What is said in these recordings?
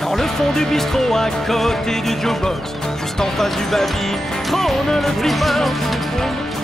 Dans le fond du bistrot, à côté du jukebox, juste en face du baby, trône le flipper.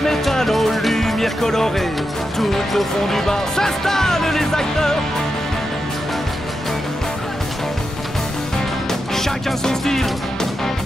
Métal aux lumières colorées, tout au fond du bar s'installent les acteurs. Chacun son style,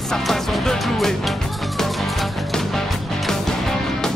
sa façon de jouer.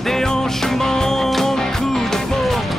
Déhanchement, coup de paume.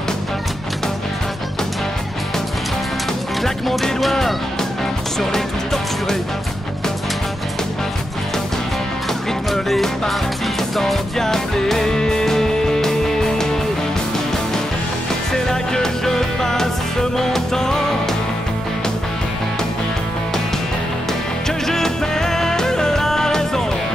claquement des doigts sur les touches torturées. Rythme les partisans diablés.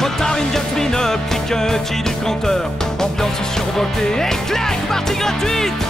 Retard in Jasmine, cliquetis du compteur, ambiance survoltée, et partie gratuite.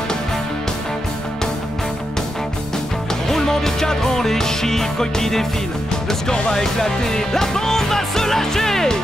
Roulement du cadran, les chiffres qui défilent, le score va éclater, la bande va se lâcher.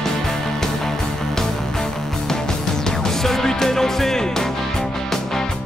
Seul but énoncé,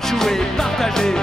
jouer, partager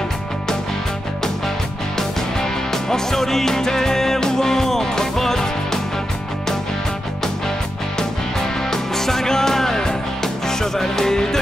En solitaire ou entre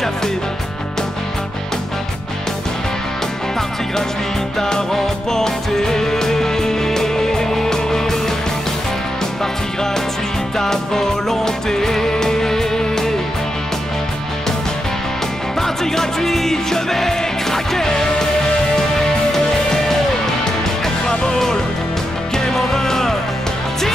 café. Partie gratuite à remporter. Partie gratuite à volonté. Partie gratuite, je vais craquer.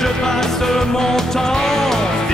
je passe mon temps.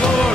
favor.